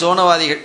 சோனவாதிகள்.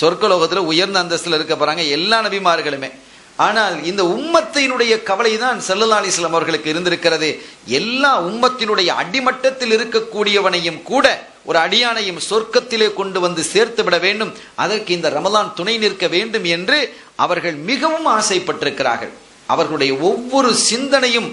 சொர்க்கலோகத்தில் உயர்ந்த அந்தஸ்தில் இருக்க போறாங்க எல்லா நபிமார்களுமே. ஆனால் இந்த உம்மத்தினுடைய கவலை தான் சல்லல்லா அலிஸ்லாம் அவர்களுக்கு இருந்திருக்கிறது. எல்லா உம்மத்தினுடைய அடிமட்டத்தில் இருக்கக்கூடியவனையும் கூட ஒரு அடியானையும் சொர்க்கத்திலே கொண்டு வந்து சேர்த்து விட வேண்டும். அதற்கு இந்த ரமலான் துணை நிற்க வேண்டும் என்று அவர்கள் மிகவும் ஆசைப்பட்டிருக்கிறார்கள். அவர்களுடைய ஒவ்வொரு சிந்தனையும்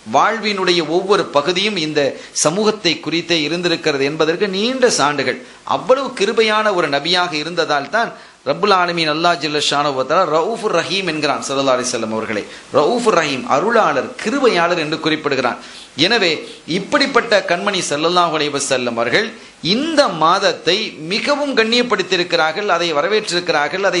வாழ்வினுடைய ஒவ்வொரு பகுதியும் இந்த சமூகத்தை குறித்தே இருந்திருக்கிறது என்பதற்கு நீண்ட சான்றுகள். அவ்வளவு கிருபையான ஒரு நபியாக இருந்ததால் தான் ரபுல் ஆலமீன் அல்லா ஜில்லஷானுவத்தால ரவுஃப் ரஹீம் என்கிறான் சல்லா அலிசல்லம் அவர்களை. ரவுஃபுர் ரஹீம் அருளாளர் கிருபையாளர் என்று குறிப்பிடுகிறான். எனவே இப்படிப்பட்ட கண்மணி சல்லல்லாஹு அலைஹி வஸல்லம் அவர்கள் இந்த மாதத்தை மிகவும் கண்ணியப்படுத்தியிருக்கிறார்கள் அதை வரவேற்றிருக்கிறார்கள் அதை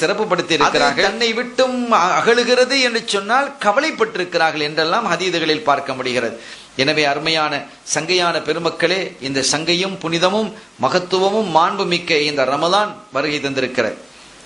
சிறப்புப்படுத்தியிருக்கிறார்கள் தன்னை விட்டும் அகழுகிறது என்று சொன்னால் கவலைப்பட்டிருக்கிறார்கள் என்றெல்லாம் அதீதுகளில் பார்க்க முடிகிறது. எனவே அருமையான சங்கையான பெருமக்களே இந்த சங்கையும் புனிதமும் மகத்துவமும் மாண்புமிக்க இந்த ரமலான் வருகை தந்திருக்கிறது.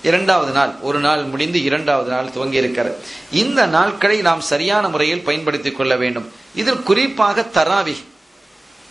இரண்டாவது நாள் ஒரு நாள் முடிந்து இரண்டாவது நாள் துவங்கி இருக்கிறது இந்த நாட்களை நாம் சரியான முறையில் பயன்படுத்திக் கொள்ள வேண்டும். இதில் குறிப்பாக தராவி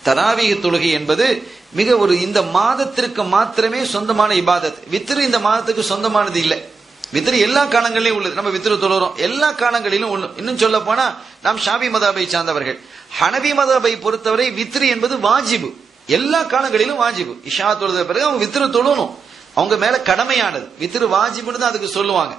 தராவிக தொழுகை என்பது மிக ஒரு இந்த மாதத்திற்கு மாத்திரமே சொந்தமான இபாதத். வித்திரு இந்த மாதத்துக்கு சொந்தமானது இல்லை. வித்திரு எல்லா காலங்களிலும் உள்ளது. நம்ம வித்திரு தொழுறோம். எல்லா காலங்களிலும் உள்ள இன்னும் சொல்ல போனா நாம் ஷாபி மதாபை சார்ந்தவர்கள். ஹனபி மதாபை பொறுத்தவரை வித்ரு என்பது வாஜிபு. எல்லா காலங்களிலும் வாஜிபு. இஷா தொழுத பிறகு அவங்க வித்திரு தொழணும். அவங்க மேல கடமையானது. வித்திரு வாஜிபுன்னு தான் அதுக்கு சொல்லுவாங்க.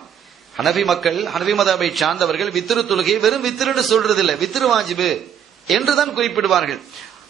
ஹனபி மக்கள் ஹனபி மதாபை சார்ந்தவர்கள் வித்திரு தொழுகை வெறும் வித்திருன்னு சொல்றது இல்ல வித்திரு வாஜிபு என்றுதான் குறிப்பிடுவார்கள்.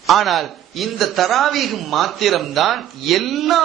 ஆனால் இந்த தராவீக மாத்திரம்தான் எல்லா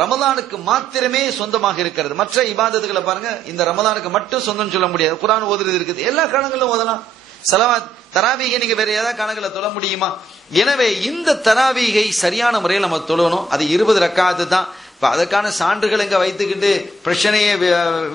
ரமலானுக்கு மாத்திரமே சொந்தமாக இருக்கிறது. மற்ற இபாதத்துகளை பாருங்க இந்த ரமலானுக்கு மட்டும் சொந்தம் சொல்ல முடியாது. குரான் ஓதுறது இருக்குது. எல்லா காலங்களிலும் ஓதலாம். செலவா தராவீகை நீங்க வேற ஏதாவது கணக்குல தொழ முடியுமா? எனவே இந்த தராவீகை சரியான முறையில் நம்ம தொழணும். அது இருபது ரக்காது தான். இப்ப அதற்கான சான்றுகள் இங்க வைத்துக்கிட்டு பிரச்சனையை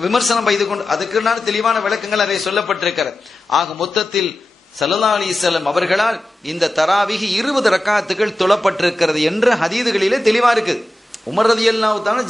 விமர்சனம் வைத்து கொண்டு அதுக்குனால தெளிவான விளக்கங்கள் நிறைய சொல்லப்பட்டிருக்கிறது. ஆக மொத்தத்தில் சல்லா அலிசல்லம் அவர்களால் இந்த தராவிகி இருபது ரக்காத்துகள் தொழப்பட்டிருக்கிறது என்ற ஹதீதுகளிலே தெளிவா இருக்குது உமர் ரதி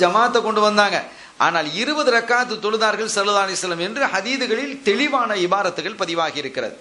ஜமாத்தை கொண்டு வந்தாங்க. ஆனால் இருபது ரக்காத்து தொழுதார்கள் சல்லா அலிஸ்லம் என்று ஹதீதுகளில் தெளிவான இபாரத்துகள் பதிவாகி இருக்கிறது.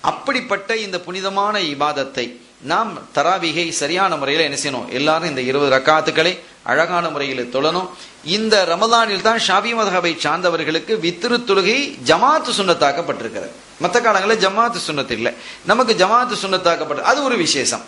அப்படிப்பட்ட இந்த புனிதமான இபாதத்தை நாம் தராவிகை சரியான முறையில் என்ன செய்யணும்? எல்லாரும் இந்த இருபது ரக்காத்துக்களை அழகான முறையில் தொழணும். இந்த ரமதானில் தான் ஷாபி மதகபை சார்ந்தவர்களுக்கு வித்திரு தொழுகை ஜமாத்து சுண்ணத்தாக்கப்பட்டிருக்கிறது. மற்ற காலங்களில் ஜமாத்து சுண்ணத்து இல்லை. நமக்கு ஜமாத்து சுண்ணத்தாக்கப்பட்டு அது ஒரு விசேஷம்.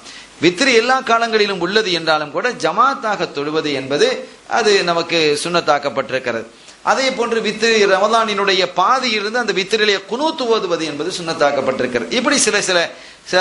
வித்திரு எல்லா காலங்களிலும் உள்ளது என்றாலும் கூட ஜமாத்தாக தொழுவது என்பது அது நமக்கு சுண்ணத்தாக்கப்பட்டிருக்கிறது. அதே போன்று வித்து ரமதானினுடைய பாதியிலிருந்து அந்த வித்திரிலே குனூத்து ஓதுவது என்பது சுண்ணத்தாக்கப்பட்டிருக்கிறது. இப்படி சில சில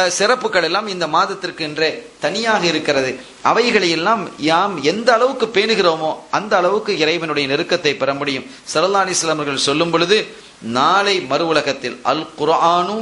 சிறப்புகள் எல்லாம் இந்த மாதத்திற்கு என்றே தனியாக இருக்கிறது. அவைகளை எல்லாம் யாம் எந்த அளவுக்கு பேணுகிறோமோ அந்த அளவுக்கு இறைவனுடைய நெருக்கத்தை பெற முடியும். சரலானி அவர்கள் சொல்லும் பொழுது நாளை மறு உலகத்தில் அல் குரானு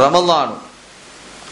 ரமலானு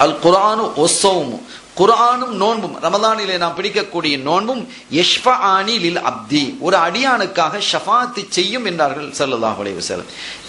அல் குரானு ஒசவும் குரானும் நோன்பும். ரமதானிலே நாம் பிடிக்கக்கூடிய நோன்பும் யஷ்ஃபானி லில் அப்தி ஒரு அடியானுக்காக ஷஃபாத்து செய்யும் என்றார்கள் சல்லல்லாஹு அலைஹி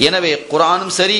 எனவே குரானும் சரி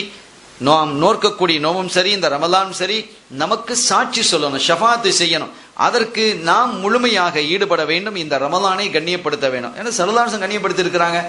நாம் நோக்கக்கூடிய நோவும் சரி இந்த ரமலானும் சரி நமக்கு சாட்சி சொல்லணும் ஷஃபாத்து செய்யணும். அதற்கு நாம் முழுமையாக ஈடுபட வேண்டும் இந்த ரமலானை கண்ணியப்படுத்த வேண்டும். ஏன்னா சரதாசம் கண்ணியப்படுத்தி இருக்கிறாங்க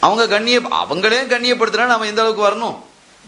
அவங்க கண்ணிய அவங்களே கண்ணியப்படுத்துறா நம்ம எந்த அளவுக்கு வரணும்?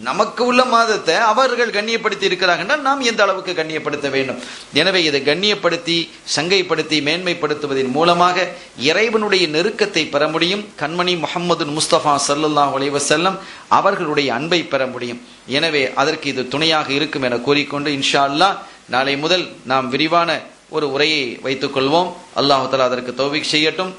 நமக்கு உள்ள மாதத்தை அவர்கள் கண்ணியப்படுத்தி இருக்கிறாங்கன்னா நாம் எந்த அளவுக்கு கண்ணியப்படுத்த வேண்டும்? எனவே இதை கண்ணியப்படுத்தி சங்கைப்படுத்தி மேன்மைப்படுத்துவதன் மூலமாக இறைவனுடைய நெருக்கத்தை பெற முடியும். கண்மணி முகமது முஸ்தபா சல்லாஹ் அலைவசல்லம் அவர்களுடைய அன்பை பெற முடியும். எனவே அதற்கு இது துணையாக இருக்கும் என கூறிக்கொண்டு இன்ஷா அல்லா நாளை முதல் நாம் விரிவான ஒரு உரையை வைத்துக் கொள்வோம். அல்லாஹால அதற்கு தோவிக் செய்யட்டும்.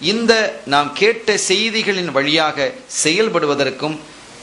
இந்த நாம் கேட்ட செய்திகளின் வழியாக செயல்படுவதற்கும்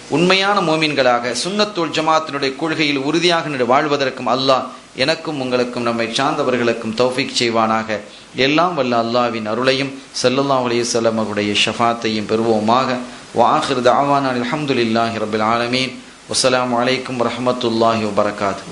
உண்மையான மோமீன்களாக சுன்னத்துல் ஜமாத்தினுடைய கொள்கையில் உறுதியாக வாழ்வதற்கும் அல்லாஹ் எனக்கும் உங்களுக்கும் நம்மை சார்ந்தவர்களுக்கும் தௌஃபிக் செய்வானாக. எல்லாம் வல்ல அல்லாவின் அருளையும் செல்லல்லா அலைய அவருடைய ஷஃபாத்தையும் பெறுவோமாக. வாஹிர் தாவான் அலமதுல்லாஹி ரபில் ஆலமீன். வசலாம் வலைக்கம் வரமத்துல்லாஹி வபரகாத்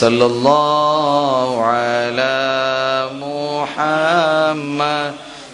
சல்லல்லா முஹம்ம